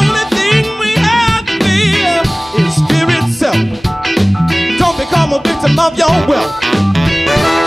only thing we have to fear is fear itself. Don't become a victim of your wealth.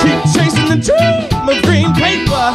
Keep chasing the dream of green paper,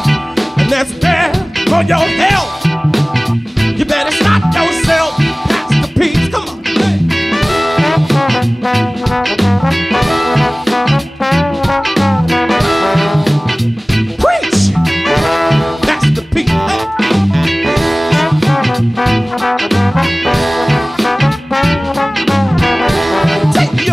and that's bad for your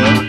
Thank you.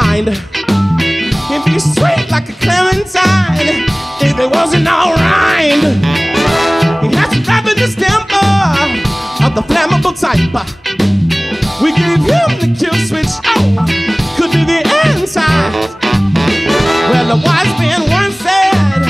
mind. If you sweet like a clementine, if it wasn't all rind, he has to have a distemper of the flammable type. We give him the kill switch. Oh, could be the inside. Well, a wise man once said,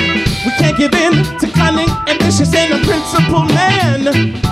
we can't give in to cunning, ambitious, and a principled man.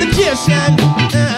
the kitchen. Uh.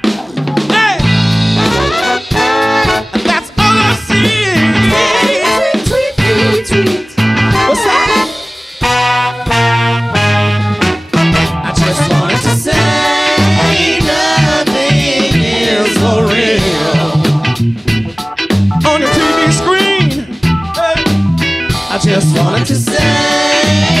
just wanted to say.